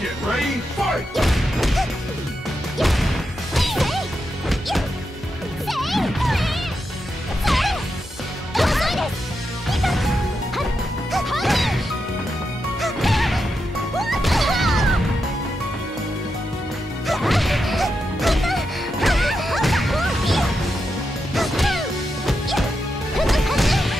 Get ready, fight!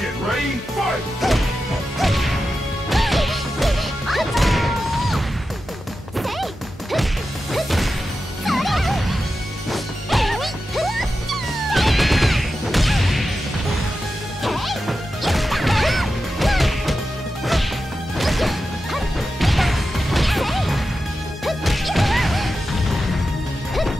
Get ready, fight!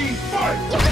Ready, fight!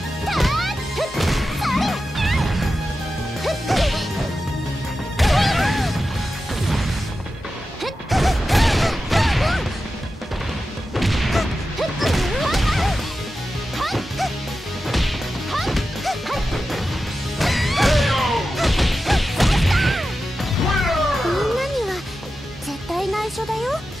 所だよ。